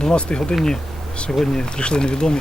12 годині сьогодні прийшли невідомі,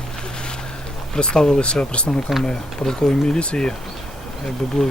представилися представниками податкової міліції, якби було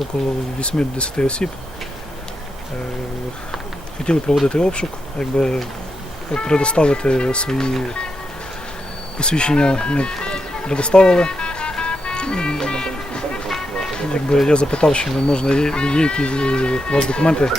около 8-10 осіб. Е, Хотіли проводити обшук, якби предоставити свої посвідчення не предоставили. Якби я запитав, чи можна є, які е, у вас документи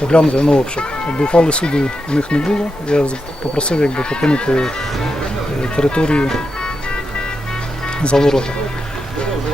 поглянути на обшук. Якби ухвали суду в них не було. Я попросив якби, покинути е, територію за ворота.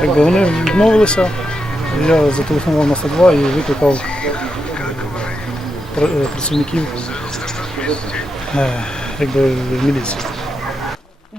Якби вони відмовилися, я зателефонував на 102 і викликав е, пр- працівників якби, міліції.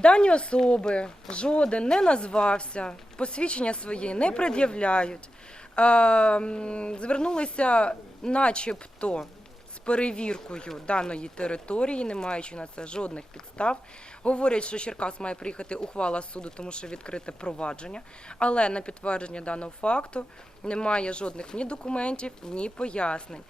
Дані особи жоден не назвався, посвідчення свої не пред'являють. Ем, Звернулися начебто з перевіркою даної території, не маючи на це жодних підстав. Говорять, що Черкас має приїхати ухвала суду, тому що відкрите провадження. Але на підтвердження даного факту немає жодних ні документів, ні пояснень.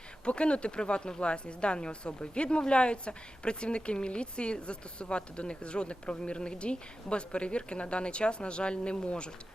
Покинути приватну власність дані особи відмовляються. Працівники міліції застосувати до них жодних правомірних дій без перевірки на даний час, на жаль, не можуть.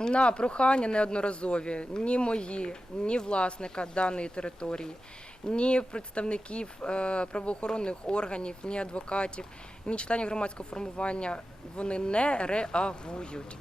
На прохання неодноразові ні мої, ні власника даної території, ні представників е, правоохоронних органів, ні адвокатів, ні членів громадського формування вони не реагують.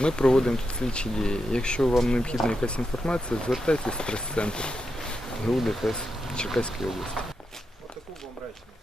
Ми проводимо тут слідчі дії. Якщо вам необхідна якась інформація, звертайтесь в прес-центр ГУ ДПС Черкаської області. Ми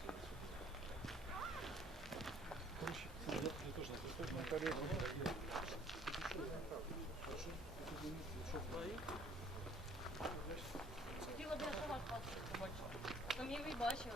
бачили.